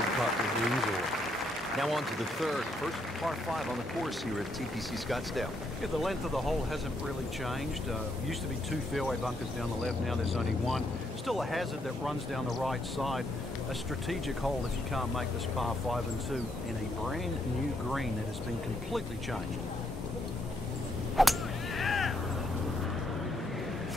putt the easel. Now on to the third, first par five on the course here at TPC Scottsdale. Yeah, the length of the hole hasn't really changed. Uh, used to be two fairway bunkers down the left, now there's only one. Still a hazard that runs down the right side. A strategic hole if you can't make this par five and two in a brand new green that has been completely changed.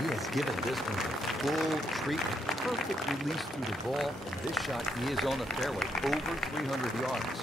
He has given this one a full treatment. Perfect release through the ball, and this shot he is on the fairway, over 300 yards.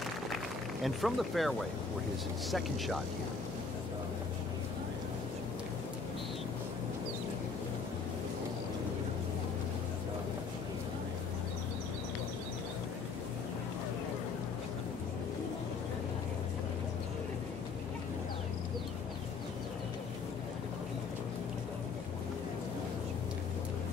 And from the fairway for his second shot here,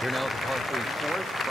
You're now at the par three fourth.